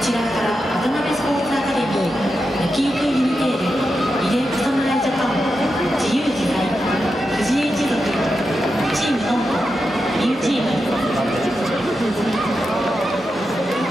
ちらから渡辺スポーツアカデミー野球ユニテールリレーク侍ジャパン自由自在藤井一族チームのんぽニューチーム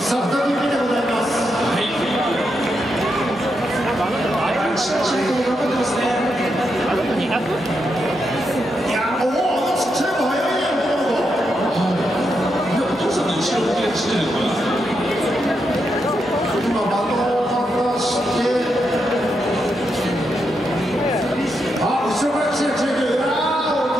さあ2人目でございますはいあ頑張ってますね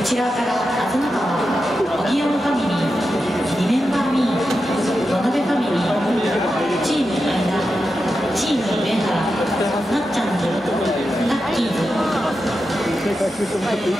内側からあ川荻山ファミリー2年番委ー、渡鍋ファミリーチーム間チーム上原なっちゃんズラッキーズ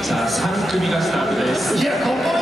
さあ3組がスタートです。いやここ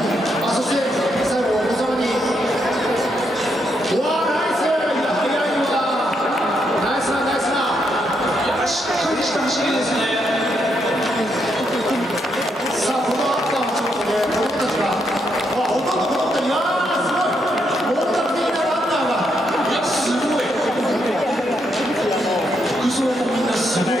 したね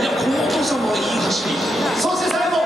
いやこのお父さんもいい走り。そして最後。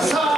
さあ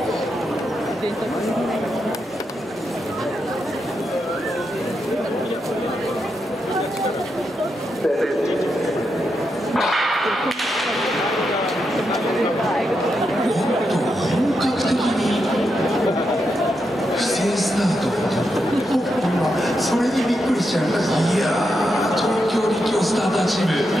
渋い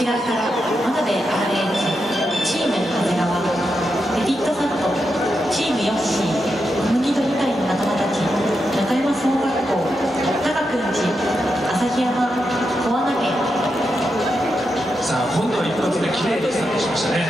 内側から真鍋 RH チーム長谷川レデビッドサットチームヨッシー小麦鳥隊の仲間たち。中山小学校高くんち旭山小穴家。さあ今度は一発で綺麗にスタートしましたね。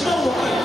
There's no one.。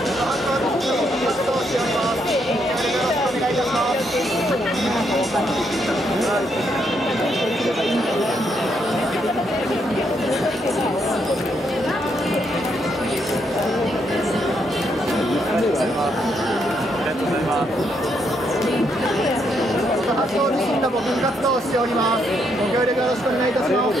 発送理んだボ分活動をしております。ご協力よろしくお願いいたします。お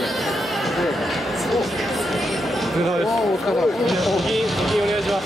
疲れ様です。お、おおす。家族。におおす。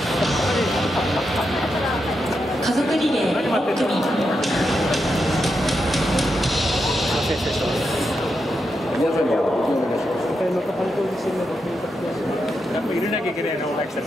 入れなきゃいけないな、俺たち。